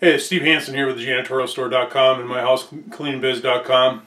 Hey, Steve Hansen here with janitorialstore.com and myhousecleaningbiz.com.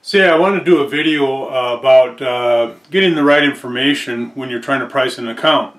So yeah, I want to do a video uh, about uh, getting the right information when you're trying to price an account.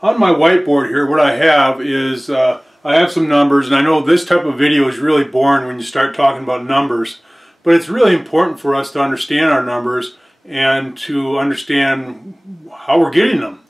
On my whiteboard here, what I have is uh, I have some numbers, and I know this type of video is really boring when you start talking about numbers, but it's really important for us to understand our numbers and to understand how we're getting them.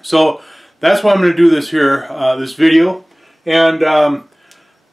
So that's why I'm going to do this here, uh, this video. And um,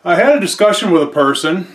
I had a discussion with a person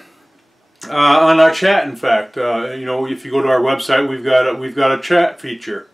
uh, on our chat. In fact, uh, you know, if you go to our website, we've got a, we've got a chat feature.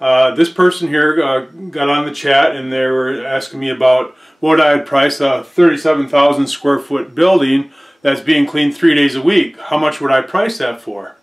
Uh, this person here uh, got on the chat and they were asking me about what I would price a 37,000 square foot building that's being cleaned three days a week. How much would I price that for?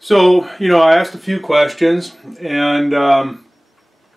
So, you know, I asked a few questions and um,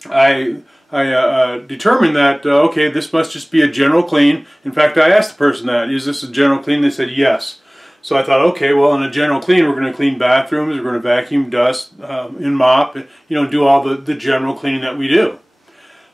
I I uh, uh, determined that, uh, okay, this must just be a general clean. In fact, I asked the person that, is this a general clean? They said yes. So I thought, okay, well, in a general clean, we're going to clean bathrooms, we're going to vacuum, dust, um, and mop, you know, do all the, the general cleaning that we do.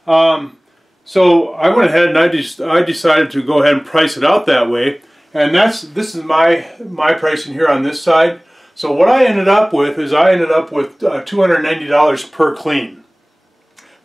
Um, so I went ahead and I, just, I decided to go ahead and price it out that way. And that's this is my, my pricing here on this side. So what I ended up with is I ended up with uh, $290 per clean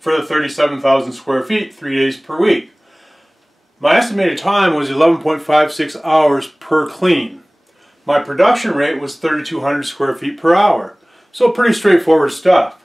for the 37,000 square feet, three days per week. My estimated time was 11.56 hours per clean. My production rate was 3,200 square feet per hour. So pretty straightforward stuff.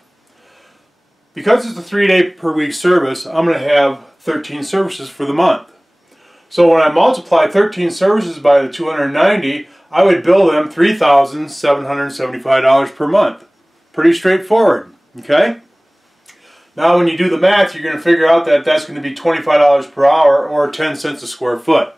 Because it's a three day per week service, I'm going to have 13 services for the month. So when I multiply 13 services by the 290, I would bill them $3,775 per month. Pretty straightforward, okay? Now when you do the math, you're going to figure out that that's going to be $25 per hour or 10 cents a square foot.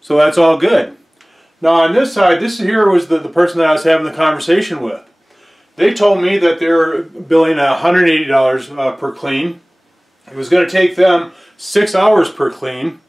So that's all good. Now on this side, this here was the, the person that I was having the conversation with. They told me that they're billing $180 uh, per clean. It was going to take them six hours per clean.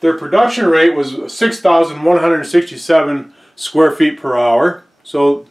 Their production rate was 6,167 square feet per hour. So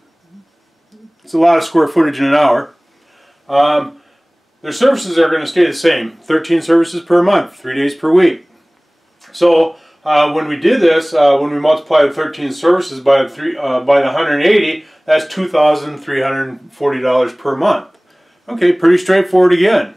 it's a lot of square footage in an hour. Um, their services are going to stay the same, 13 services per month, 3 days per week. So uh, when we did this, uh, when we multiply the 13 services by three, uh, by the 180, that's $2,340 per month. Okay, pretty straightforward again.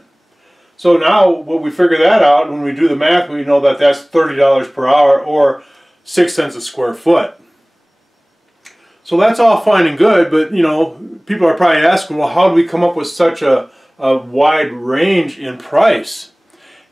So now when we figure that out, when we do the math, we know that that's $30 per hour or 6 cents a square foot. So that's all fine and good, but you know, people are probably asking, well, how do we come up with such a a wide range in price.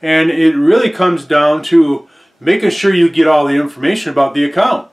And it really comes down to making sure you get all the information about the account.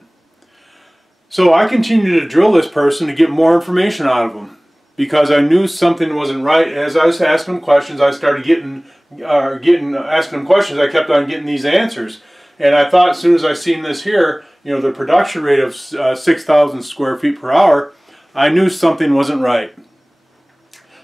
So I continued to drill this person to get more information out of him because I knew something wasn't right. As I was asking him questions, I started getting, uh, getting asking him questions. I kept on getting these answers, and I thought as soon as I seen this here, you know, the production rate of uh, 6,000 square feet per hour, I knew something wasn't right.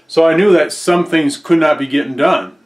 So I knew that some things could not be getting done.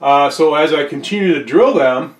Uh, so as I continued to drill them,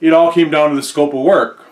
it all came down to the scope of work.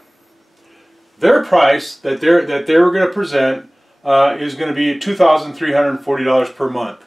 Their price that they're that they were going to present uh, is going to be two thousand three hundred forty dollars per month,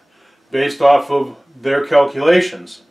based off of their calculations,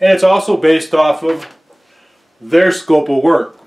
and it's also based off of their scope of work.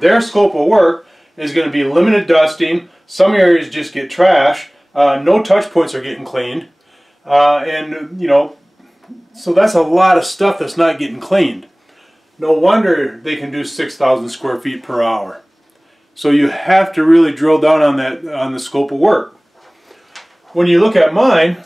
Their scope of work is going to be limited dusting. Some areas just get trash, uh, no touch points are getting cleaned. Uh, and, you know, so that's a lot of stuff that's not getting cleaned. No wonder they can do 6,000 square feet per hour. So you have to really drill down on that on the scope of work. When you look at mine,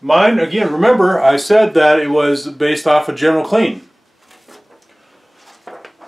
mine again, remember I said that it was based off a general clean.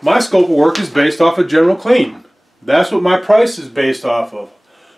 My scope of work is based off a general clean. That's what my price is based off of.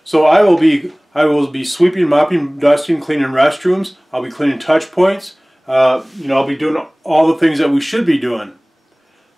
So I will be I will be sweeping, mopping, dusting, cleaning restrooms. I'll be cleaning touch points. Uh, you know, I'll be doing all the things that we should be doing.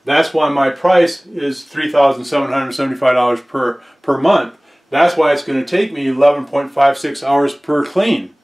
That's why my price is $3,775 per, per month. That's why it's going to take me 11.56 hours per clean.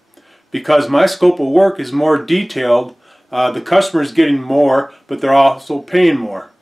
Because my scope of work is more detailed. Uh, the customer is getting more, but they're also paying more.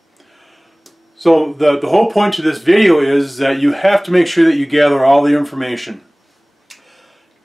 So the, the whole point to this video is that you have to make sure that you gather all the information.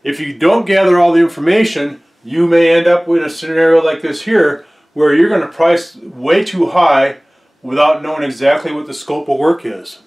If you don't gather all the information, you may end up with a scenario like this here where you're going to price way too high without knowing exactly what the scope of work is.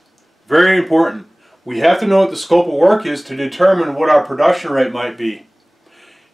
Very important. We have to know what the scope of work is to determine what our production rate might be.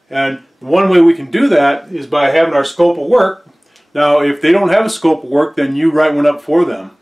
And one way we can do that is by having our scope of work. Now, if they don't have a scope of work, then you write one up for them.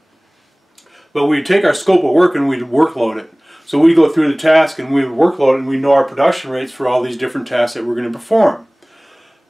But we take our scope of work and we workload it. So we go through the task and we workload and we know our production rates for all these different tasks that we're going to perform.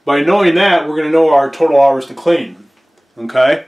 By knowing that, we're going to know our total hours to clean. Okay?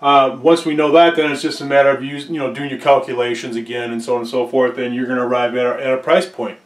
Uh, once we know that, then it's just a matter of you, you know, doing your calculations again and so on and so forth, and you're going to arrive at a, at a price point.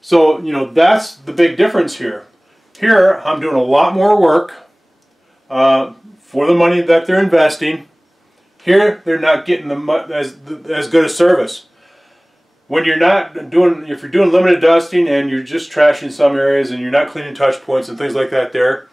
So, you know, that's the big difference here. Here, I'm doing a lot more work uh, for the money that they're investing. Here, they're not getting the as as good a service. When you're not doing, if you're doing limited dusting and you're just trashing some areas and you're not cleaning touch points and things like that, there,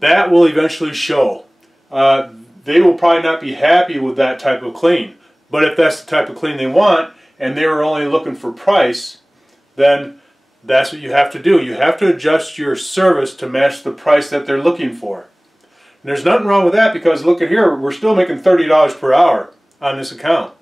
that will eventually show. Uh, they will probably not be happy with that type of clean. But if that's the type of clean they want, and they were only looking for price, then that's what you have to do. You have to adjust your service to match the price that they're looking for. And there's nothing wrong with that because look at here, we're still making $30 per hour on this account,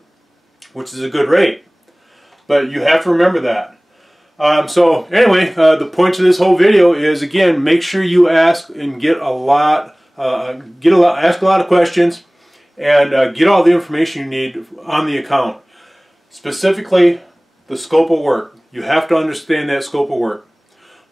which is a good rate. But you have to remember that. Um, so anyway, uh, the point of this whole video is again, make sure you ask and get a lot, uh, get a lot, ask a lot of questions, and uh, get all the information you need on the account. Specifically, the scope of work. You have to understand that scope of work.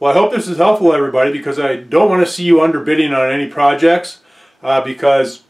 Well, I hope this is helpful, everybody, because I don't want to see you underbidding on any projects uh, because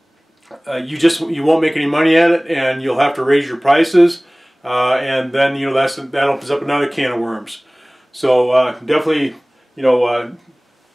uh, you just you won't make any money at it, and you'll have to raise your prices, uh, and then you know that's that opens up another can of worms. So uh, definitely, you know, uh,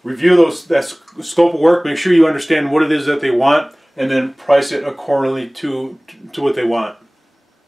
review those that scope of work. Make sure you understand what it is that they want, and then price it accordingly to to what they want.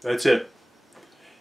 That's it.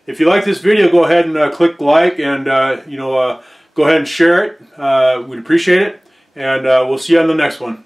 If you like this video, go ahead and uh, click like and, you know, go ahead and share it. Uh, we'd appreciate it. And uh, we'll see you on the next one.